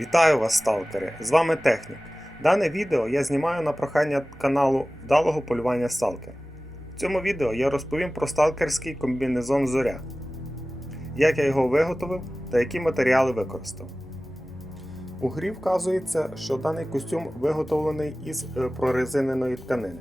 Вітаю вас, сталкери! З вами Технік. Дане відео я знімаю на прохання каналу вдалого полювання сталкер. В цьому відео я розповім про сталкерський комбінезон Зоря, як я його виготовив та які матеріали використав. У грі вказується, що даний костюм виготовлений із е, прорезиненої тканини.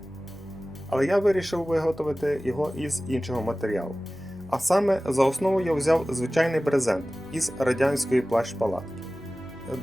Але я вирішив виготовити його із іншого матеріалу. А саме за основу я взяв звичайний брезент із радянської плащ-палатки.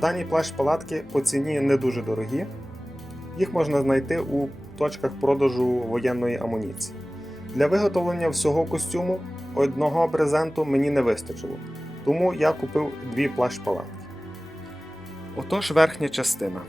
Дані плащ-палатки по ціні не дуже дорогі. Їх можна знайти у точках продажу воєнної амуніції. Для виготовлення всього костюму одного брезенту мені не вистачило, тому я купив дві плащ-палатки. Отож верхня частина.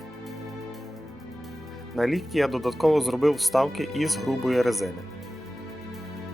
На лікті я додатково зробив вставки із грубої резини.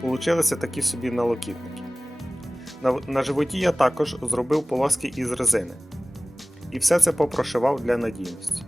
Получилися такі собі налокітники. На, животі я також зробив полоски із резини. І все це попрошивав для надійності.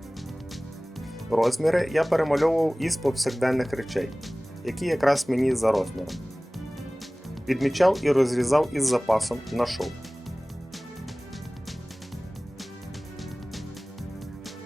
Розміри я перемальовував із повсякденних речей, які якраз мені за розміром. Відмічав і розрізав із запасом на шов.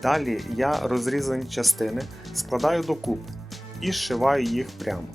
Далі я розрізані частини складаю докупи і зшиваю їх прямо.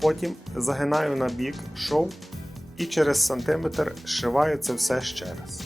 Потім загинаю на бік шов і через сантиметр зшиваю це все ще раз.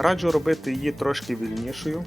Раджу робити її трошки вільнішою,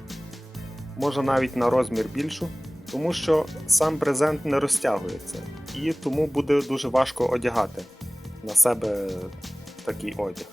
може навіть на розмір більшу, тому що сам брезент не розтягується і тому буде дуже важко одягати на себе такий одяг.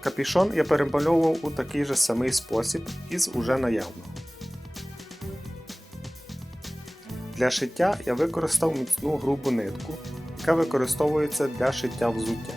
Капішон я перемальовував у такий же самий спосіб із уже наявного. Для шиття я використав міцну грубу нитку, яка використовується для шиття взуття.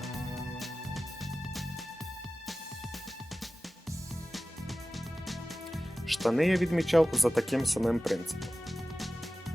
Штани я відмічав за таким самим принципом.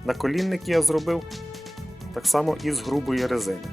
Наколінник я зробив так само із грубої резини.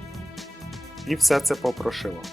І все це попрошивав.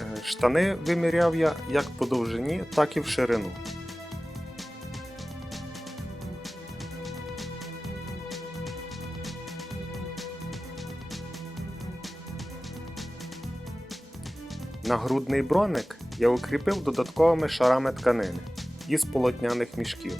Е, Штани виміряв я як по довжині, так і в ширину. Нагрудний броник я укріпив додатковими шарами тканини із полотняних мішків.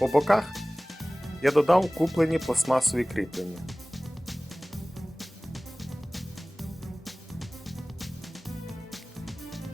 По боках я додав куплені пластмасові кріплення.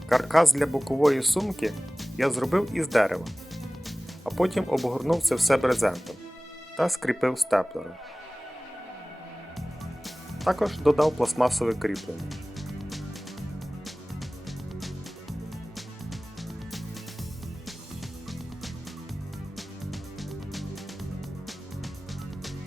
Каркас для бокової сумки я зробив із дерева, а потім обгорнув це все брезентом та скріпив степлером. Також додав пластмасове кріплення.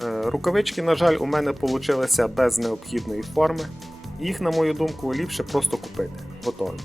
Е, Рукавички, на жаль, у мене получилися без необхідної форми. Їх, на мою думку, ліпше просто купити. Готові.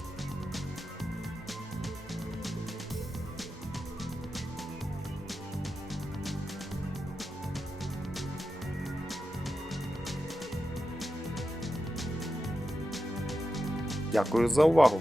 Дякую за увагу.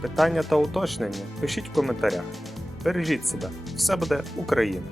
Питання та уточнення пишіть в коментарях. Бережіть себе, все буде Україна!